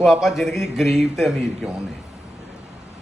ਉਹ ਆਪਾਂ ਜ਼ਿੰਦਗੀ 'ਚ ਗਰੀਬ ਤੇ ਅਮੀਰ ਕਿਉਂ ਨੇ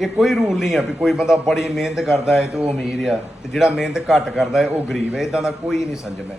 ਇਹ ਕੋਈ ਰੂਲ ਨਹੀਂ ਆ ਵੀ ਕੋਈ ਬੰਦਾ ਬੜੀ ਮਿਹਨਤ ਕਰਦਾ ਹੈ ਤੇ ਉਹ ਅਮੀਰ ਆ ਤੇ ਜਿਹੜਾ ਮਿਹਨਤ ਘੱਟ ਕਰਦਾ ਹੈ ਉਹ ਗਰੀਬ ਹੈ ਇਦਾਂ ਦਾ ਕੋਈ ਨਹੀਂ ਸੰਜਮ ਹੈ।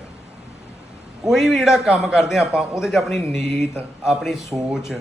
ਕੋਈ ਵੀ ਜਿਹੜਾ ਕੰਮ ਕਰਦੇ ਆ ਆਪਾਂ, ਉਹਦੇ 'ਚ ਆਪਣੀ ਨੀਤ, ਆਪਣੀ ਸੋਚ,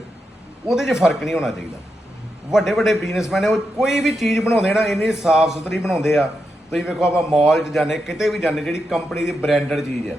ਉਹਦੇ 'ਚ ਫ਼ਰਕ ਨਹੀਂ ਹੋਣਾ ਚਾਹੀਦਾ। ਵੱਡੇ ਵੱਡੇ ਬਿਜ਼ਨਸਮੈਨ ਨੇ ਉਹ ਕੋਈ ਵੀ ਚੀਜ਼ ਬਣਾਉਂਦੇ ਨਾ, ਇੰਨੀ ਸਾਫ਼ ਸੁਥਰੀ ਬਣਾਉਂਦੇ ਆ। ਤੁਸੀਂ ਵੇਖੋ ਆਪਾਂ ਮਾਲ 'ਚ ਜਾਂਦੇ, ਕਿਤੇ ਵੀ ਜਾਂਦੇ, ਜਿਹੜੀ ਕੰਪਨੀ ਦੀ ਬ੍ਰਾਂਡਡ ਚੀਜ਼ ਆ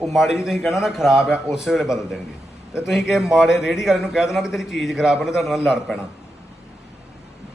ਉਹ ਮਾੜੀ ਜੀ ਤੁਸੀਂ ਕਹਿਣਾ ਨਾ ਖਰਾਬ ਆ, ਉਸੇ ਵੇਲੇ ਬਦਲ ਦੇਣਗੇ। ਤੇ ਤੁਸੀਂ ਕਿ ਮਾੜੇ ਰੇਹੜੀ ਵਾਲੇ ਨੂੰ ਕਹਿ ਦੇਣਾ ਵੀ ਤੇਰੀ ਚੀਜ਼ ਖਰਾਬ ਆ, ਤੁਹਾਡੇ ਨਾਲ ਲੜ ਪੈਣਾ।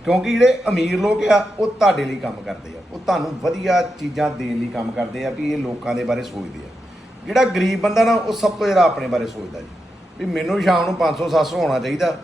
ਕਿਉਂਕਿ ਜਿਹੜੇ ਅਮੀਰ ਲੋਕ ਆ ਉਹ ਤੁਹਾਡੇ ਲਈ ਕੰਮ ਕਰਦੇ ਆ। ਉਹ ਤੁਹਾਨੂੰ ਵਧੀਆ ਚੀਜ਼ਾਂ ਦੇਣ ਲਈ ਕੰਮ ਕਰਦੇ ਆ ਵੀ ਇਹ ਲੋਕਾਂ ਦੇ ਬਾਰੇ ਸੋਚਦੇ ਆ। ਜਿਹੜਾ ਗਰੀਬ ਬੰਦਾ ਨਾ ਉਹ ਸਭ ਤੋਂ ਜ਼ਿਆਦਾ ਆਪਣੇ ਬਾਰੇ ਸੋਚਦਾ ਜੀ। ਵੀ ਮੈਨੂੰ ਸ਼ਾਮ ਨੂੰ 500 700 ਹੋਣਾ ਚਾਹੀਦਾ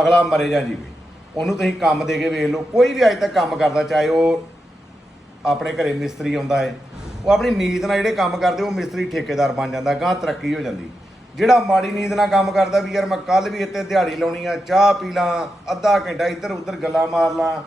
ਅਗਲਾ ਮਰੇ ਜਾਂ ਜੀਵੇ। ਉਹਨੂੰ ਤੁਸੀਂ ਕੰਮ ਦੇ ਕੇ ਵੇਖ ਲਓ। ਕੋਈ ਵੀ ਅੱਜ ਤੱਕ ਕੰਮ ਕਰਦਾ ਚਾਹੇ ਉਹ ਆਪਣੇ ਘਰੇ ਮਿਸਤਰੀ ਆਉਂਦਾ ਹੈ ਉਹ ਆਪਣੀ ਨੀਂਦ ਨਾਲ ਜਿਹੜੇ ਕੰਮ ਕਰਦੇ ਉਹ ਮਿਸਤਰੀ ਠੇਕੇਦਾਰ ਬਣ ਜਾਂਦਾ ਗਾਂ ਤਰੱਕੀ ਹੋ ਜਾਂਦੀ। ਜਿਹੜਾ ਮਾੜੀ ਨੀਂਦ ਨਾਲ ਕੰਮ ਕਰਦਾ ਵੀ ਯਾਰ ਮੈਂ ਕੱਲ ਵੀ ਇੱਥੇ ਦਿਹਾੜੀ ਲਾਉਣੀ ਆ ਚਾਹ ਪੀ ਲਾਂ ਅੱਧਾ ਘੰਟਾ ਇੱਧਰ ਉੱਧਰ ਗੱਲਾਂ ਮਾਰ ਲਾਂ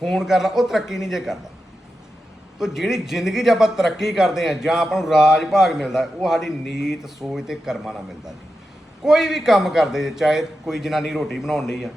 ਫੋਨ ਕਰ ਲਾਂ ਉਹ ਤਰੱਕੀ ਨਹੀਂ ਜੇ ਕਰਦਾ। ਤੋ ਜਿਹੜੀ ਜ਼ਿੰਦਗੀ 'ਚ ਆਪਾਂ ਤਰੱਕੀ ਕਰਦੇ ਆ ਜਾਂ ਆਪਾਂ ਨੂੰ ਰਾਜ ਭਾਗ ਮਿਲਦਾ ਉਹ ਸਾਡੀ ਨੀਤ ਸੋਚ ਤੇ ਕਰਮਾਂ ਨਾਲ ਮਿਲਦਾ ਜੀ। ਕੋਈ ਵੀ ਕੰਮ ਕਰਦੇ ਜੇ, ਚਾਹੇ ਕੋਈ ਜਨਾਨੀ ਰੋਟੀ ਬਣਾਉਣ ਲਈ ਆ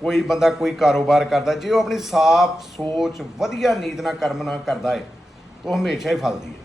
ਕੋਈ ਬੰਦਾ ਕੋਈ ਕਾਰੋਬਾਰ ਕਰਦਾ ਜੇ ਉਹ ਆਪਣੀ ਸਾਫ਼ ਸੋਚ ਵਧੀਆ ਨੀਤ ਨਾਲ ਕਰਮ ਨਾਲ ਕਰਦਾ ਹੈ ਤਾਂ ਉਹ ਹਮੇਸ਼ਾ ਹੀ ਫਲਦੀ ਹੈ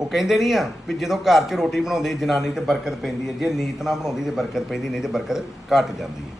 ਉਹ ਕਹਿੰਦੇ ਨਹੀਂ ਆ ਵੀ ਜਦੋਂ ਘਰ 'ਚ ਰੋਟੀ ਬਣਾਉਂਦੀ, ਜਨਾਨੀ ਤੇ ਬਰਕਤ ਪੈਂਦੀ ਹੈ। ਜੇ ਨੀਤ ਨਾਲ ਬਣਾਉਂਦੀ ਤੇ ਬਰਕਤ ਪੈਂਦੀ, ਨਹੀਂ ਤੇ ਬਰਕਤ ਘਟ ਜਾਂਦੀ ਹੈ।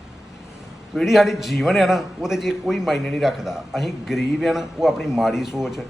ਤੋ ਜਿਹੜੀ ਸਾਡੀ ਜੀਵਨ ਹੈ ਨਾ, ਉਹਦੇ 'ਚ ਇਹ ਕੋਈ ਮਾਇਨੇ ਨਹੀਂ ਰੱਖਦਾ। ਅਸੀਂ ਗਰੀਬ ਆ ਨਾ, ਉਹ ਆਪਣੀ ਮਾੜੀ ਸੋਚ,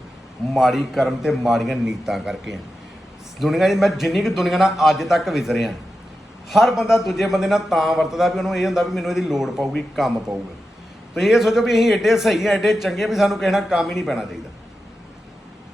ਮਾੜੀ ਕਰਮ ਤੇ ਮਾੜੀਆਂ ਨੀਤਾਂ ਕਰਕੇ ਆ। ਦੁਨੀਆ 'ਚ ਮੈਂ ਜਿੰਨੀ ਕੁ ਦੁਨੀਆ ਨਾਲ ਅੱਜ ਤੱਕ ਵਿਚਰਿਆ ਹਰ ਬੰਦਾ ਦੂਜੇ ਬੰਦੇ ਨਾਲ ਤਾਂ ਵਰਤਦਾ ਵੀ ਉਹਨੂੰ ਇਹ ਹੁੰਦਾ ਵੀ ਮੈਨੂੰ ਇਹਦੀ ਲੋੜ ਪਊਗੀ, ਕੰਮ ਪਊਗਾ। ਤੁਸੀਂ ਇਹ ਸੋਚੋ ਵੀ ਅਸੀਂ ਐਡੇ ਸਹੀ ਆ, ਏਡੇ ਚੰਗੇ ਵੀ ਸਾਨੂੰ ਕਿਸੇ ਨਾਲ ਕੰਮ ਹੀ ਨਹੀਂ ਪੈਣਾ ਚਾਹੀਦਾ।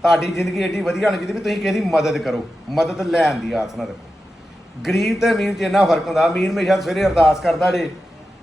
ਤੁਹਾਡੀ ਜ਼ਿੰਦਗੀ ਏਡੀ ਵਧੀਆ ਹੋਣੀ ਚਾਹੀਦੀ ਵੀ ਤੁਸੀਂ ਕਿਸੇ ਦੀ ਮਦਦ ਕਰੋ, ਮਦਦ ਲੈਣ ਦੀ ਆਸ ਨਾ ਰੱਖੋ। ਗਰੀਬ ਤੇ ਅਮੀਰ 'ਚ ਇੰਨਾ ਫ਼ਰਕ ਹੁੰਦਾ ਅਮੀਰ ਹਮੇਸ਼ਾ ਸਵੇਰੇ ਅਰਦਾਸ ਕਰਦਾ ਜੇ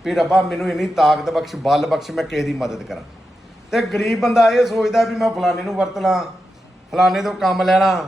ਵੀ ਰੱਬਾ ਮੈਨੂੰ ਇੰਨੀ ਤਾਕਤ ਬਖਸ਼, ਬਲ ਬਖਸ਼, ਮੈਂ ਕਿਸੇ ਦੀ ਮਦਦ ਕਰਾਂ। ਤੇ ਗਰੀਬ ਬੰਦਾ ਇਹ ਸੋਚਦਾ ਵੀ ਮੈਂ ਫਲਾਣੇ ਨੂੰ ਵਰਤ ਲਾਂ, ਫਲਾਣੇ ਤੋਂ ਕੰਮ ਲੈਣਾ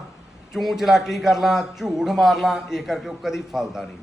ਚੂੰ ਚਲਾਕੀ ਕਰ ਲਾਂ, ਝੂਠ ਮਾਰ ਲਾਂ, ਇਹ ਕਰਕੇ ਉਹ ਕਦੀ ਫਲਦਾ ਨਹੀਂ।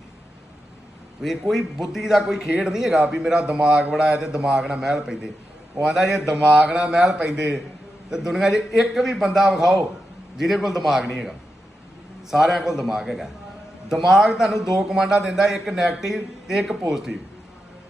ਇਹ ਕੋਈ ਬੁੱਧੀ ਦਾ ਕੋਈ ਖੇਡ ਨਹੀਂ ਹੈਗਾ ਵੀ ਮੇਰਾ ਦਿਮਾਗ ਬੜਾ ਹੈ ਤੇ ਦਿਮਾਗ ਨਾਲ ਮਹਿਲ ਪੈਂਦੇ। ਉਹ ਆਂਦਾ ਜੇ ਦਿਮਾਗ ਨਾਲ ਮਹਿਲ ਪੈਂਦੇ ਤੇ ਦੁਨੀਆ 'ਚ ਇੱਕ ਵੀ ਬੰਦਾ ਵਿਖਾਓ ਜਿਹਦੇ ਕੋਲ ਦਿਮਾਗ ਨਹੀਂ ਹੈਗਾ। ਸਾਰਿਆਂ ਕੋਲ ਦਿਮਾਗ ਹੈਗਾ। ਦਿਮਾਗ ਤੁਹਾਨੂੰ ਦੋ ਕਮਾਂਡਾਂ ਦਿੰਦਾ, ਇੱਕ 네ਗੇਟਿਵ ਤੇ ਇੱਕ ਪੋਜ਼ਿਟਿਵ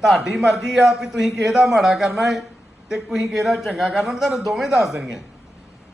ਤੁਹਾਡੀ ਮਰਜ਼ੀ ਆ ਵੀ ਤੁਸੀਂ ਕਿਸੇ ਦਾ ਮਾੜਾ ਕਰਨਾ ਹੈ ਤੇ ਤੁਸੀਂ ਕਿਸੇ ਦਾ ਚੰਗਾ ਕਰਨਾ, ਉਹਨੇ ਤੁਹਾਨੂੰ ਦੋਵੇਂ ਦੱਸ ਦੇਣੀਆਂ।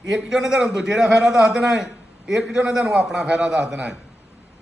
ਇੱਕ ਜੋ ਨੇ ਤੁਹਾਨੂੰ ਦੂਜੇ ਦਾ ਫਾਇਦਾ ਦੱਸ ਦੇਣਾ ਹੈ ਇੱਕ ਜੋ ਨੇ ਤੁਹਾਨੂੰ ਆਪਣਾ ਫਾਇਦਾ ਦੱਸ ਦੇਣਾ ਹੈ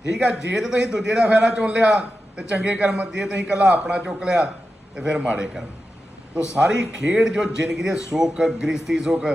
ਠੀਕ ਆ, ਜੇ ਤੇ ਤੁਸੀਂ ਦੂਜੇ ਦਾ ਫਾਇਦਾ ਚੁਣ ਲਿਆ ਤੇ ਚੰਗੇ ਕਰਮ, ਜੇ ਤੁਸੀਂ ਇਕੱਲਾ ਆਪਣਾ ਚੁੱਕ ਲਿਆ ਤੇ ਫਿਰ ਮਾੜੇ ਕਰਮ। ਤੋ ਸਾਰੀ ਖੇਡ ਜੋ ਜ਼ਿੰਦਗੀ ਦੇ ਸੁੱਖ ਗ੍ਰਿਸ਼ਤੀ ਸੁੱਖ,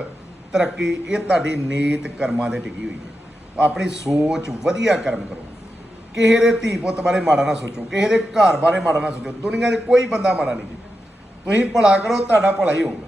ਤਰੱਕੀ, ਇਹ ਤੁਹਾਡੀ ਨੀਤ ਕਰਮਾਂ ਦੇ ਟਿਕੀ ਹੋਈ ਹੈ। ਆਪਣੀ ਸੋਚ ਵਧੀਆ ਕਰਮ ਕਰੋ। ਕਿਸੇ ਦੇ ਧੀ ਪੁੱਤ ਬਾਰੇ ਮਾੜਾ ਨਾ ਸੋਚੋ, ਕਿਸੇ ਦੇ ਘਰ ਬਾਰੇ ਮਾੜਾ ਨਾ ਸੋਚੋ। ਦੁਨੀਆ 'ਚ ਕੋਈ ਬੰਦਾ ਮਾੜਾ ਨਹੀਂ ਜੀ। ਤੁਸੀਂ ਭਲਾ ਕਰੋ, ਤੁਹਾਡਾ ਭਲਾ ਹੀ ਹੋਊਗਾ।